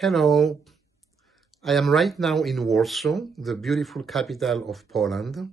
Hello, I am right now in Warsaw, the beautiful capital of Poland,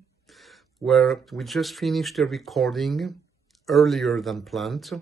where we just finished a recording earlier than planned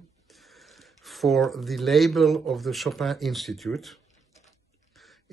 for the label of the Chopin Institute,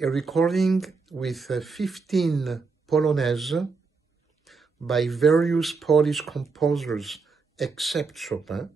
a recording with uh, 15 Polonaise by various Polish composers except Chopin,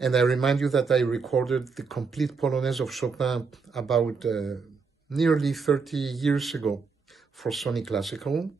and I remind you that I recorded the complete Polonaise of Chopin about uh, nearly 30 years ago for Sony Classical.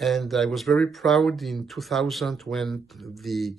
And I was very proud in 2000 when the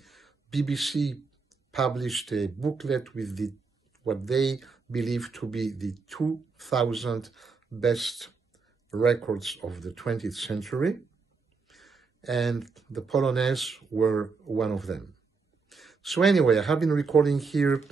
BBC published a booklet with the what they believe to be the 2000 best records of the 20th century. And the Polonaise were one of them. So anyway, I have been recording here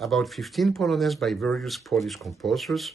about 15 Polonaise by various Polish composers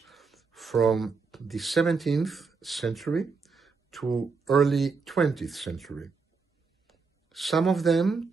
from the 17th century to early 20th century. Some of them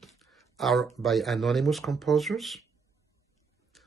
are by anonymous composers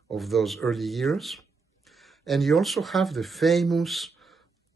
of those early years. And you also have the famous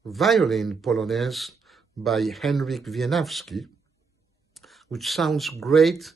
violin Polonaise by Henryk Wieniawski, which sounds great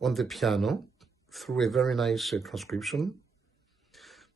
on the piano through a very nice uh, transcription.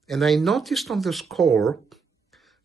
And I noticed on the score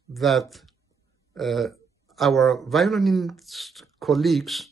that uh, our violinist colleagues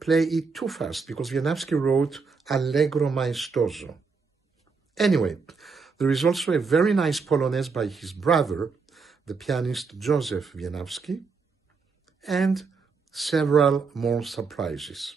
play it too fast because Wieniawski wrote Allegro Maestoso. Anyway, there is also a very nice Polonaise by his brother, the pianist Joseph Wieniawski, and several more surprises.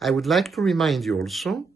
I would like to remind you also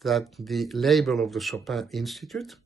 that the label of the Chopin Institute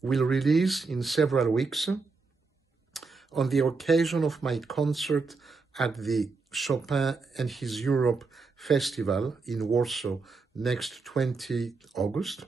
will release in several weeks on the occasion of my concert at the Chopin and His Europe Festival in Warsaw next 20 August.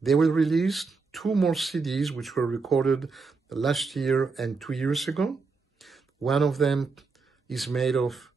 They will release two more CDs which were recorded last year and two years ago. One of them is made of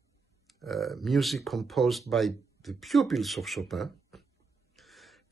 uh, music composed by the pupils of Chopin.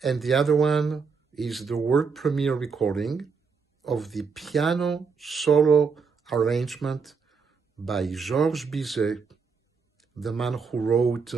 And the other one is the world premiere recording of the piano solo arrangement by Georges Bizet, the man who wrote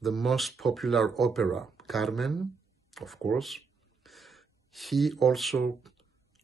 the most popular opera, Carmen, of course. He also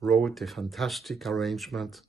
wrote a fantastic arrangement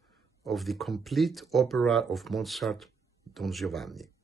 of the complete opera of Mozart, Don Giovanni.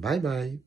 Bye bye.